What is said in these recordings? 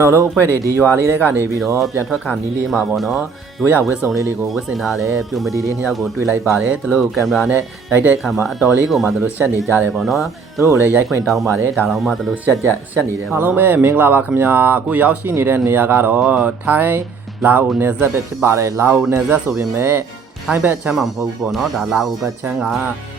ကျွန်တော်တို့အဖွဲ့တွေဒီရွာလေးတွေကနေပြီးတော့ပြန်ထွက်ခါနီးလေးမှာပေါ့နော်ရိုးရဝစ်စုံလေးတွေကိုဝစ်စင်ထားတဲ့ပြိုမတီလေးနှစ်ယောက်ကိုတွေ့လိုက်ပါတယ်သူတို့ကင်မရာနဲ့ရိုက်တဲ့အခါမှာအတော်လေးကိုမှသူတို့ဆက်နေကြတယ်ပေါ့နော်သူတို့ကိုလည်းရိုက်ခွင့်တောင်းပါတယ်ဒါတော့မှသူတို့ဆက်ကြက်ဆက်နေတယ်အားလုံးပဲမင်္ဂလာပါခင်ဗျာအခုရောက်ရှိနေတဲ့နေရာကတော့ထိုင်းလာအိုနယ်စပ်ပဲဖြစ်ပါတယ်လာအိုနယ်စပ်ဆိုပေမဲ့ထိုင်းဘက်ချမ်းမှာမဟုတ်ဘူးပေါ့နော်ဒါလာအိုဘက်ချမ်းက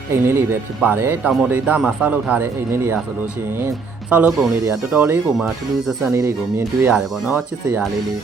အိမ်လေးတွေပဲဖြစ်ပါတယ်တောင်ပေါ်ဒေသမှာဆောက်လုပ်ထားတဲ့အိမ်လေးတွေရာဆိုလို့ရှိရင် ဆောက်လုပ်ပုံလေးတွေကတော်တော်လေးကိုမှထူးထူးဆန်းဆန်းလေးတွေကိုမြင်တွေ့ရတယ်ပေါ့နော်ချစ်စရာလေးလေး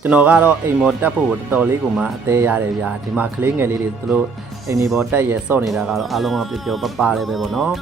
ကျွန်တော်ကတော့အိမ်ပေါ်တက်ဖို့တော်တော်လေးကိုမှအသေးရတယ်ဗျာဒီမှာကလေးငယ်လေးတွေသူတို့အိမ်ဒီပေါ်တက်ရဲစော့နေတာကတော့အားလုံးကပျော်ပျော်ပပလေးပဲပေါ့နော်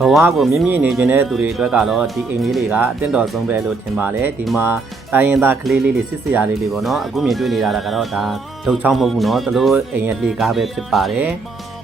ဘဝကိုမြင့်မြင့်နေခြင်းတဲ့သူတွေအတွက်ကတော့ဒီအိမ်လေးတွေကအတင့်တော်ဆုံးပဲလို့ထင်ပါတယ်ဒီမှာတိုင်းရင်သားကလေးလေးတွေစစ်စရာလေးတွေပေါ့နော်အခုမြင်တွေ့နေတာကတော့ဒါဒုတ်ချောင်းမဟုတ်ဘူးနော်သူတို့အိမ်ရဲ့လေကားပဲဖြစ်ပါတယ်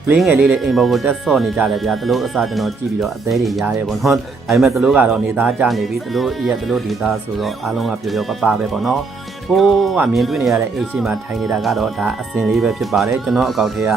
ကလေးငယ်လေးတွေအိမ်ပေါ်ကိုတက်ဆော့နေကြတယ်ဗျာတလို့အစားကျွန်တော်ကြည့်ပြီးတော့အသေးတွေရားတယ်ပေါ့နော်ဒါပေမဲ့တလို့ကတော့နေသားကြနေပြီတလို့ရက်တလို့ဒီသားဆိုတော့အားလုံးကပျော်ပျော်ပပပဲပေါ့နော်ကိုကမြင်တွေ့နေရတဲ့အိမ်ရှိမှာထိုင်နေတာကတော့ဒါအစင်လေးပဲဖြစ်ပါတယ်ကျွန်တော်အကောက်ထဲက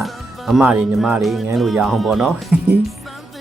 မမတွေညီမတွေငန်းလို့ရအောင်ပေါ့နော်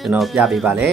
ကျွန်တော်ပြပေးပါလေ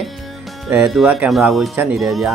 အဲသူကကင်မရာကိုချက်နေတယ်ဗျာ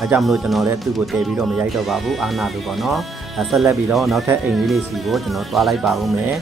အဲကြောင့်မလို့ကျွန်တော်လည်းသူ့ကိုတည်ပြီးတော့မရိုက်တော့ပါဘူးအာနာလို့ပေါ့နော်အဲဆက်လက်ပြီးတော့နောက်ထပ်အိမ်လေးလေးစီကိုကျွန်တော်သွားလိုက်ပါဦးမယ်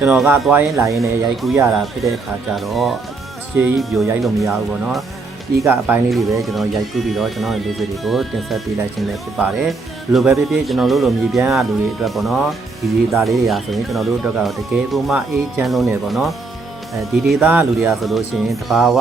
ကျွန်တော်ကသွားရင်လာရင်လည်းရိုက်ကူးရတာဖြစ်တဲ့အခါကျတော့အရှိကြီးပြိုရိုက်လို့မရဘူးပေါ့နော်ပြီးကအပိုင်းလေးတွေပဲကျွန်တော်ရိုက်ကူးပြီးတော့ကျွန်တော်ရဲ့လေးစတွေကိုတင်ဆက်ပေးလိုက်ခြင်းလည်းဖြစ်ပါတယ်ဒီလိုပဲဖြစ်ဖြစ်ကျွန်တော်တို့လိုမြေပြန်းရလူတွေအတွက်ပေါ့နော်ဒီဒေတာလေးတွေအားဆိုရင်ကျွန်တော်တို့အတွက်ကတော့တကယ်ကိုမှအေးချမ်းလုံးနေပေါ့နော် အဲဒီဒေတာလူတွေကဆိုလို့ရှိရင်တဘာဝ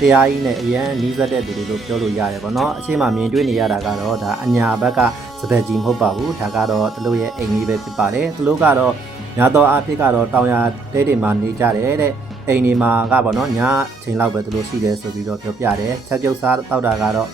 တရားကြီးနဲ့အရန်နီးစပ်တဲ့လူတွေလို့ပြောလို့ရတယ်ပေါ့နော်အချိန်မှမြင်တွေ့နေရတာကတော့ဒါအညာဘက်ကစပယ်ကြီးမဟုတ်ပါဘူးဒါကတော့တလို့ရဲ့အိမ်ကြီးပဲဖြစ်ပါတယ်တလို့ကတော့ညာတော့အဖြစ်ကတော့တောင်ရတဲတွေမှာနေကြတယ်တဲ့အိမ်ဒီမှာကပေါ့နော်ညာချိန်လောက်ပဲသူတို့ရှိတယ်ဆိုပြီးတော့ပြောပြတယ်ချက်ပြုတ်စားတောက်တာကတော့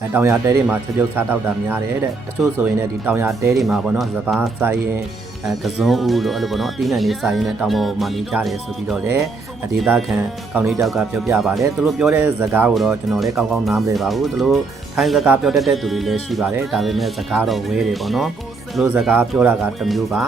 အဲတောင်ရတဲတွေမှာချက်ပြုတ်စားတောက်တာများတယ်တဲ့တချို့ဆိုရင်လည်းဒီတောင်ရတဲတွေမှာပေါ့နော်စပားဆိုင်ရင် အဲကစုံဦးလို့အဲ့လိုပေါ့နော်အသီးနှံလေးဆိုင်ရင်လည်းတောင်ပေါ်မှာနေကြတယ်ဆိုပြီးတော့လည်းဒေသခံကောင်းလေးတောက်ကပြောပြပါတယ်သူတို့ပြောတဲ့စကားကိုတော့ကျွန်တော်လည်းကောင်းကောင်းနားမလည်ပါဘူးသူတို့ထိုင်းစကားပြောတတ်တဲ့သူတွေလည်းရှိပါတယ်ဒါပေမဲ့စကားတော့ဝဲတယ်ပေါ့နော်သူတို့စကားပြောတာကတစ်မျိုးပါ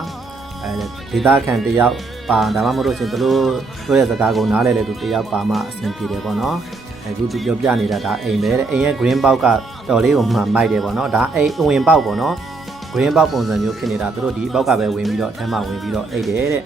အဲဒေတာခန်တယောက်ပါဒါမှမဟုတ်လို့ရှင်သူတို့တို့ရဲ့စကားကိုနားလဲလေသူတယောက်ပါမှအဆင်ပြေတယ်ပေါ့နော်အခုသူပြောပြနေတာဒါအိမ်ပဲတဲ့အိမ်ရဲ့ green box ကတော်လေးကိုမှမိုက်တယ်ပေါ့နော်ဒါအိမ်ဝင်ပေါက်ပေါ့နော် green box ပုံစံမျိုးဖြစ်နေတာသူတို့ဒီဘောက်ကပဲဝင်ပြီးတော့အထက်မှာဝင်ပြီးတော့အိတ်တယ်တဲ့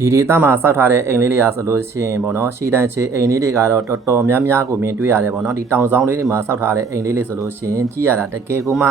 ဒီဒေသမှာစောက်ထားတဲ့အိမ်လေးတွေအားဆိုလို့ရှိရင်ပေါ့နော်ရှီတန်ချေအိမ်လေးတွေကတော့တော်တော်များများကိုမြင်တွေ့ရတယ်ပေါ့နော်ဒီတောင်ဆောင်လေးတွေမှာစောက်ထားတဲ့အိမ်လေးလေးဆိုလို့ရှိရင်ကြည့်ရတာတကယ်ကိုမှ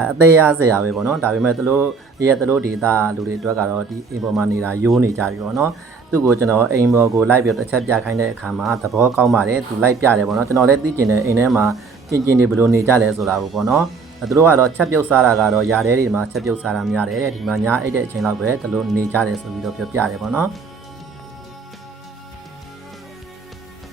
အသေးရစရာပဲပေါ့နော်ဒါပေမဲ့သူတို့ရဲ့သူတို့ဒေသလူတွေအတွက်ကတော့ဒီအိမ်ပေါ်မှာနေတာယိုးနေကြပြီပေါ့နော်သူ့ကိုကျွန်တော်အိမ်ပေါ်ကိုလိုက်ပြီးတစ်ချက်ပြခိုင်းတဲ့အခါမှာသဘောကောင်းပါတယ်သူလိုက်ပြတယ်ပေါ့နော်ကျွန်တော်လည်းသိကျင်တယ်အိမ်ထဲမှာကျင်ကျင်တွေဘယ်လိုနေကြလဲဆိုတာကိုပေါ့နော်အဲ သူတို့ကတော့ချက်ပြုတ်စားတာကတော့ရာထဲတွေမှာချက်ပြုတ်စားတာများတယ်တဲ့ဒီမှာညာအိတ်တဲ့အချိန်လောက်ပဲသူတို့နေကြတယ်ဆိုပြီးတော့ပြောပြတယ်ပေါ့နော်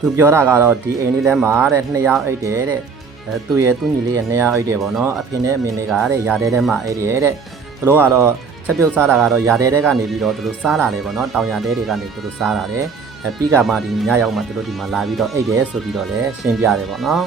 သူပြောတာကတော့ဒီအိမ်လေးထဲမှာတဲ့နှစ်ယောက်အိတ်တယ်တဲ့အဲသူရဲ့သူညီလေးရဲ့နှစ်ယောက်အိတ်တယ်ပေါ့နော်အဖေနဲ့အမေလေးကတဲ့ရာထဲထဲမှာအိတ်တယ်တဲ့သူတို့ကတော့ချက်ပြုတ်စားတာကတော့ရာထဲထဲကနေပြီးတော့သူတို့စားလာတယ်ပေါ့နော်တောင်ရာထဲတွေကနေသူတို့စားလာတယ် အဲပြီးကမှဒီညရောက်မှသူတို့ဒီမှာလာပြီးတော့အိတ်တယ်ဆိုပြီးတော့လည်းရှင်းပြတယ်ပေါ့နော်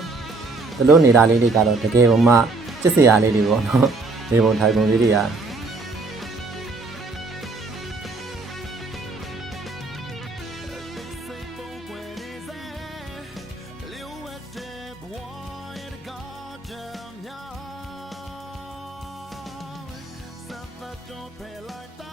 သူတို့နေတာလေးတွေကတော့တကယ်မှချစ်စရာလေးတွေပေါ့နော်နေပုံထိုင်ပုံလေးတွေက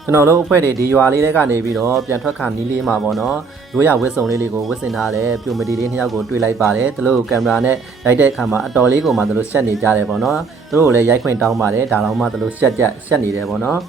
ကျွန်တော်တို့အဖွဲ့တွေဒီရွာလေးတွေကနေပြီးတော့ပြန်ထွက်ခါနီးလေးမှာပေါ့နော်ရိုးရဝစ်စုံလေးတွေကိုဝစ်စင်ထားတဲ့ပြိုမတီလေးနှစ်ယောက်ကိုတွေ့လိုက်ပါတယ်သူတို့ကင်မရာနဲ့ရိုက်တဲ့အခါမှာအတော်လေးကိုမှသူတို့ဆက်နေကြတယ်ပေါ့နော်သူတို့ကိုလည်းရိုက်ခွင့်တောင်းပါတယ်ဒါတော့မှသူတို့ဆက်ကြက်ဆက်နေတယ်ပေါ့နော်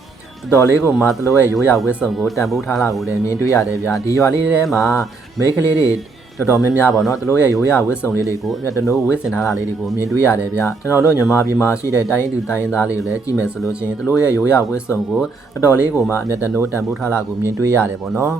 တော်တော်လေးကိုမှသူတို့ရဲ့ရိုးရဝစ်စုံကိုတန်ဖိုးထားလာကိုလည်းမြင်တွေ့ရတယ်ဗျာဒီရွာလေးထဲမှာမိန်းကလေးတွေ တော်တော်များများပေါ့နော်သူတို့ရဲ့ရိုးရဝစ်စုံလေးတွေကိုအမြတ်တနိုးဝစ်စင်ထားတာလေးတွေကိုမြင်တွေ့ရတယ်ဗျကျွန်တော်တို့မြန်မာပြည်မှာရှိတဲ့တိုင်းရင်းသူတိုင်းရင်းသားလေးကိုလည်းကြည့်မယ်ဆိုလို့ချင်းသူတို့ရဲ့ရိုးရဝစ်စုံကိုတော်တော်လေးကိုမှအမြတ်တနိုးတန်ဖိုးထားတာကိုမြင်တွေ့ရတယ်ပေါ့နော်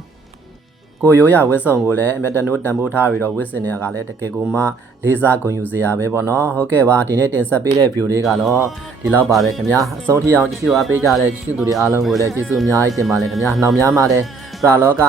ကိုရိုးရဝစ်စုံကိုလည်းအမြတ်တနိုးတန်ဖိုးထားပြီးတော့ဝစ်စင်နေတာကလည်းတကယ်ကိုမှလေးစားဂုဏ်ယူစရာပဲပေါ့နော်ဟုတ်ကဲ့ပါဒီနေ့တင်ဆက်ပေးတဲ့ view လေးကတော့ဒီလောက်ပါပဲခင်ဗျာအဆုံးထိအောင်ကြည့်ရှုအားပေးကြတဲ့ကြည့်ရှုသူတွေအားလုံးကိုလည်းကျေးဇူးအများကြီးတင်ပါတယ်ခင်ဗျာနှောင်များမှာလည်းပရာလောက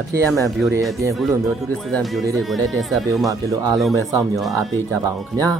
အဖြစ်ရမှန် view တွေအပြင်အခုလိုမျိုးထူးထူးဆန်းဆန်း view လေးတွေကိုလည်းတင်ဆက်ပေးဦးမှာဖြစ်လို့အားလုံးပဲစောင့်မျှော်အားပေးကြပါအောင်ခင်ဗျာ